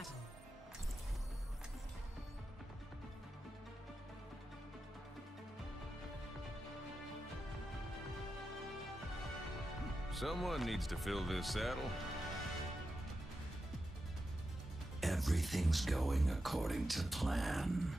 battle. Someone needs to fill this saddle. Everything's going according to plan.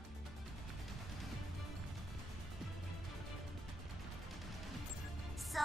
So,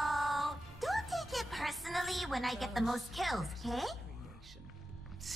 don't take it personally when I get the most kills, okay?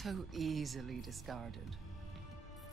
Creation. So easily discarded.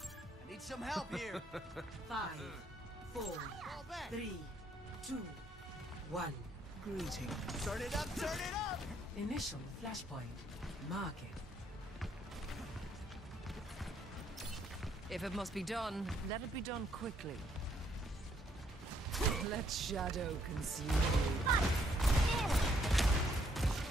I need some help here. Five, four, three, two, one. Greeting. turn it up, turn it up! Initial flashpoint. Mark it. If it must be done, let it be done quickly. Let shadow consume you.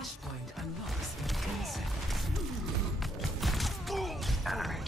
Flashpoint unlocks in 10 seconds. Enemy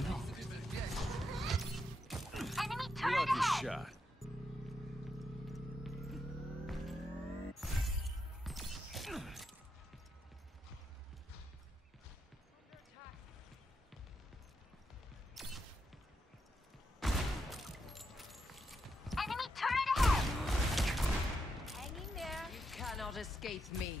cannot me.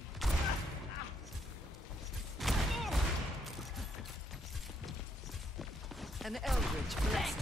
An eldritch blast.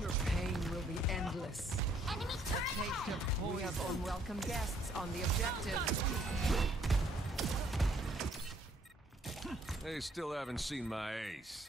Your pain will be endless. Enemy turret Taste ahead! of we have unwelcome guests on the objective. They still haven't seen my ace.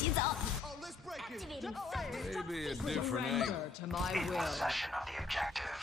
Maybe a different angle. In possession of the objective.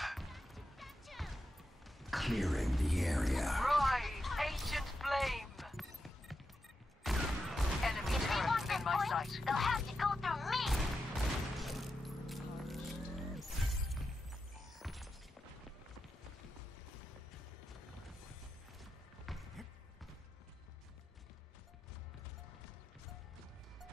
Clearing the area.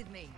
With me.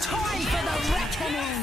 Time for the reckoning!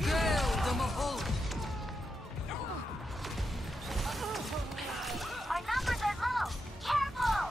Gale the Mahul. Our numbers are low! Careful!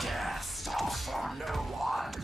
Death for no one.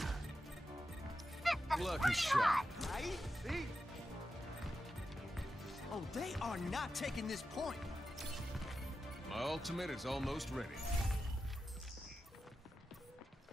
System Lucky shot. Right? See? Oh, they are not taking this point. My ultimate is almost ready.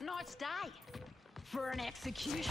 Nice day for an execution.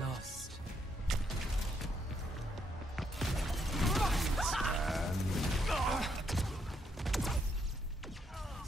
Lost.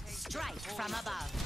Straight from above.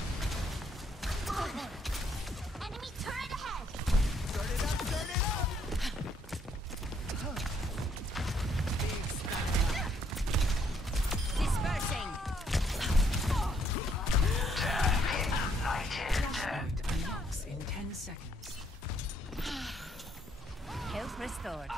Restored.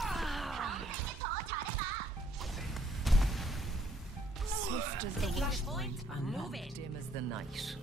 Swift as the Taking the wind, Move it. dim as the night.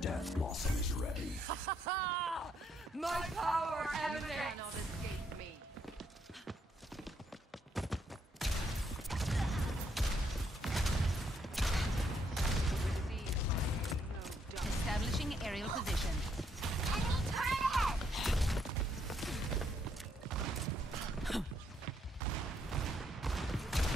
Death Blossom is ready. My power emanates.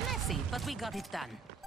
Messy, but we got it done.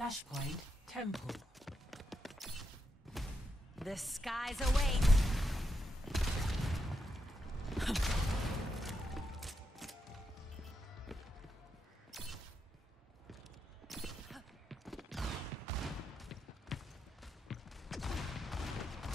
Flashpoint Temple. The skies await.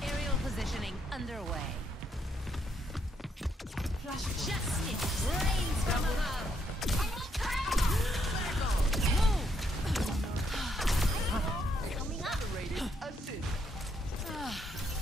Aerial positioning underway. Flashpoint. Justice reigns from above.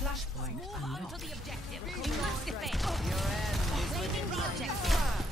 Flashpoint Move on to the objective. We must defend. Your end is Claiming the objective.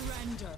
Surrender.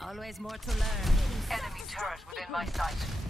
Always more to learn. Enemy turret within my sight.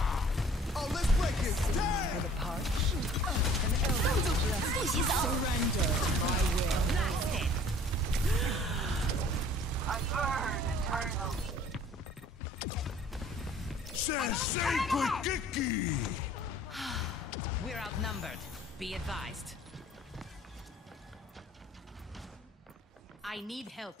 Need help.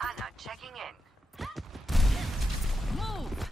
Ana checking in. Move!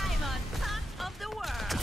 I'm on top of the world!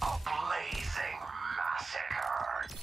A blazing massacre.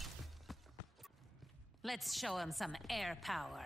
Let's show him some air power.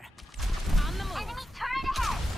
The! Enemy turret ahead.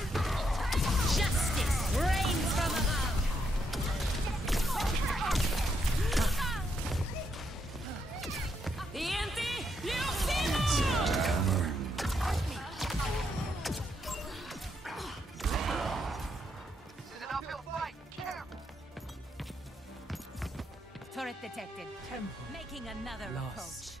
Detected. Temple. Making another Lost.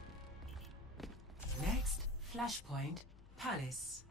Next, Flashpoint Palace.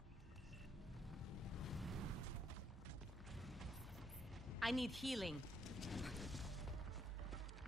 I need healing.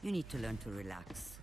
You need to learn to relax.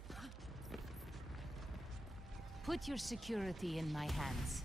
Put your security in my hands.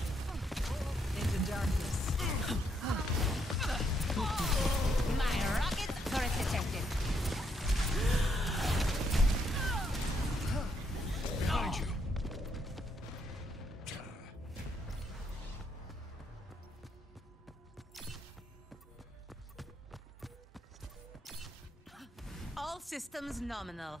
systems nominal.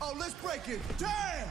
Oh, let's break it. Damn!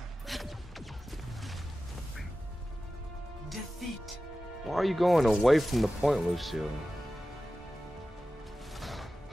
Defeat. Why are you going away from the point, Lucio?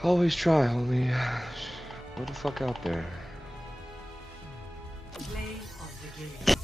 Always try, homie. Go the fuck out there. Play of the game.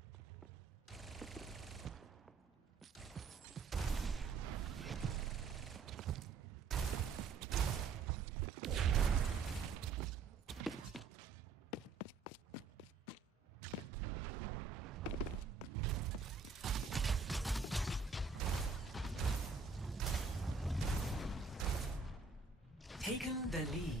The lead.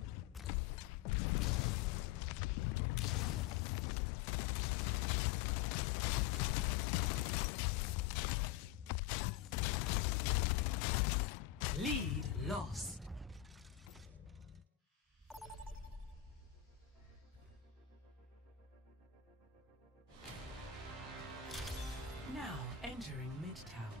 Entering Midtown.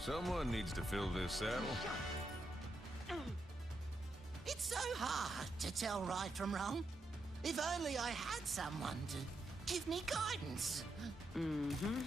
Someone needs to fill this saddle hard to tell right from wrong. If only I had someone to give me guidance. Mm-hmm.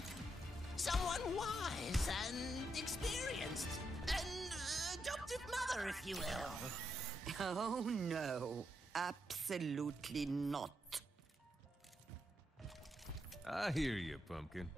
Someone wise and experienced. An uh, adoptive mother, if you will. Oh, no. Absolutely not. I hear you, Pumpkin.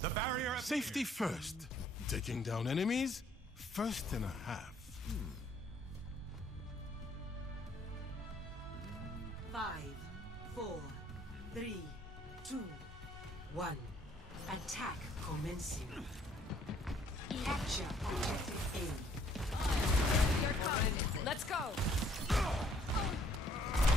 The barrier Safety first. Taking down enemies, first and a half.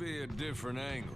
be a different angle.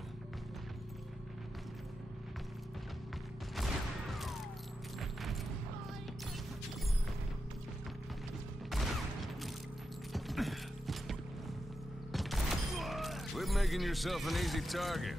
Quit making yourself an easy target.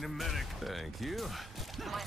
need a medic. Thank you. My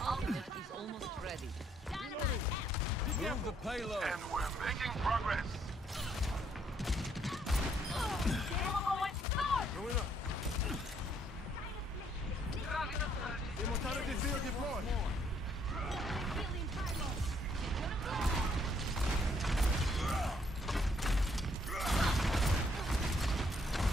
is almost ready. Move the payload. And we're making progress.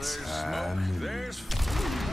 There's. Smoke, there's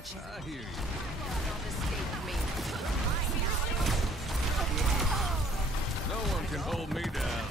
No one can hold me down.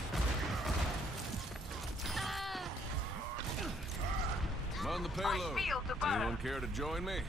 on the payload. Anyone care to join me?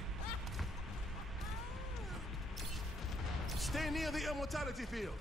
Stay near the immortality field.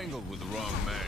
tangled with the wrong man.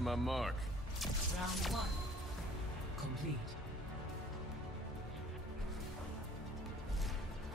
My mark. Round one. Complete.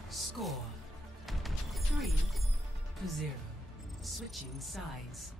Score. Three to zero. Switching sides.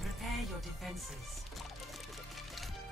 Prepare your defenses.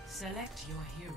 Select your hero.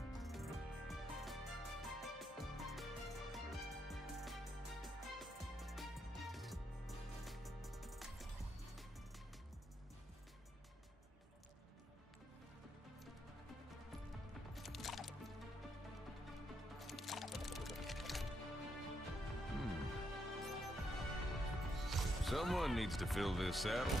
Someone needs to fill this saddle.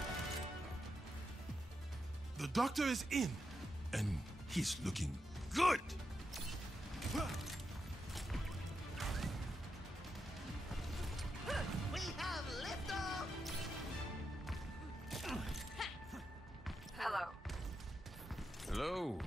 The doctor is in, and he's looking good. We have liftoff! Hello. Hello?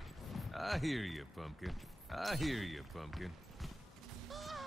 I hear you, Pumpkin. I hear you, Pumpkin. Ah.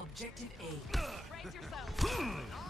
Objective A. Brace yourself. Hmm.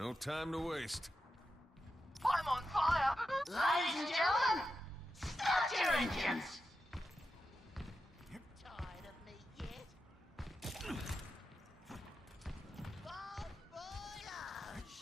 No time to waste. I'm on fire! Ladies and gentlemen, start your engines! Tired of me yet? Bon voyage!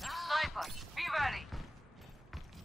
Sniper, be ready.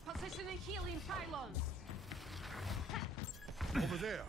Positioning healing pylons. Over there.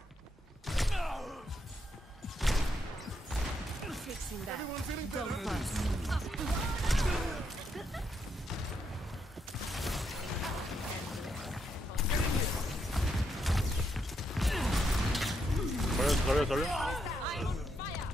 Sorry, sorry. I'm on fire.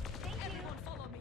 Everyone follow me.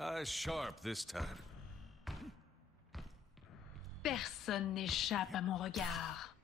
Eyes sharp this time. Personne n'échappe à mon regard.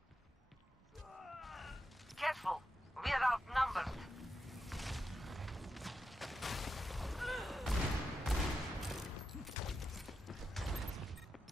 Careful. We're outnumbered.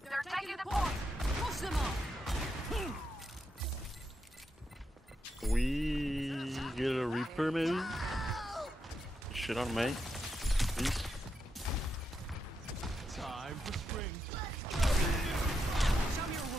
They're taking the point. Push them off. Hmm. We get a Reaper maybe? Shit on me. Please. Time for spring.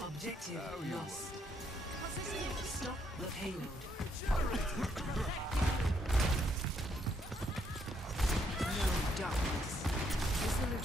Objective lost. Stop the payload.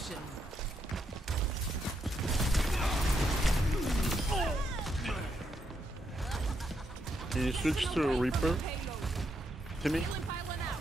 Resolution. Can you switch to a Reaper? Timmy? Healing pylon out.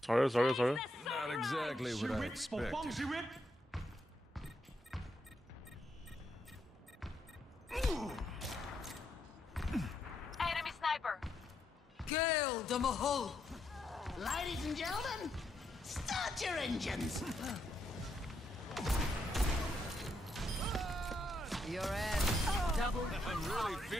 Sorry, sorry, sorry. Not exactly what I expected.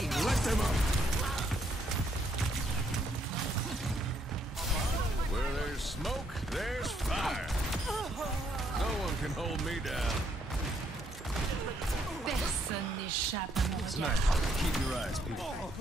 Let them up. Where there's smoke, there's fire. No one can hold me down. Personne n'échappe à mon regard. Keep your eyes peeled.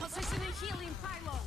Positioning healing pylon.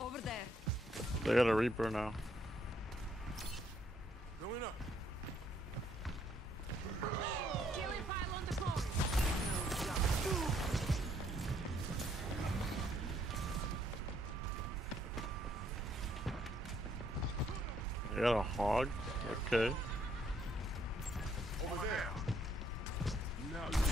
Over there. They got a Reaper now.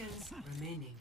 seconds remaining.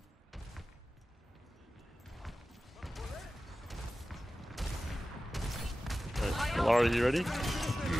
Laura, are you ready?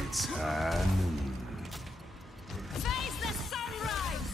It's time. Face the sunrise!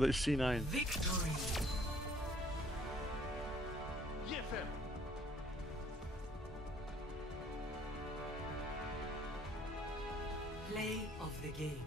Here. They C9. Victory. Play of the game.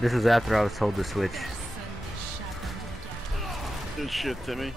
This is after I was told to switch. Personne n'échappe à mon regard. Good shit, Timmy.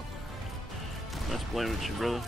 Nice playing with you, brother.